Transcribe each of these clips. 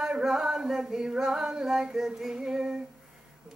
I run, let me run like a deer.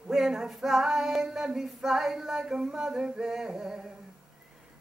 When I fight, let me fight like a mother bear.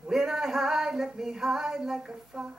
When I hide, let me hide like a fox.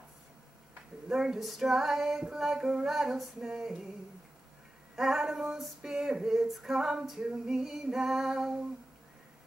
Learn to strike like a rattlesnake. Animal spirits come to me now.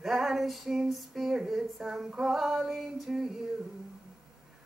Vanishing spirits, I'm calling to you.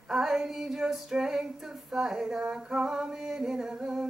I need your strength to fight our common enemy.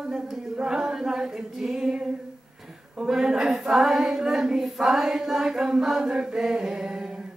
Run, let me run like a deer. When I fight, let me fight like a mother bear.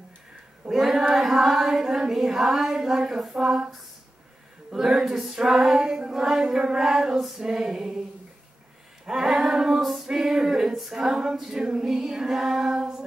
When I hide, let me hide like a fox. Learn to strike like a rattlesnake. Animal spirits come to me now.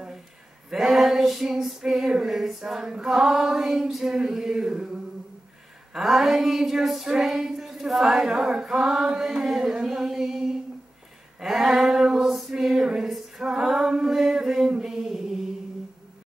Vanishing spirits, I'm calling to you. I need your strength to fight our common enemy.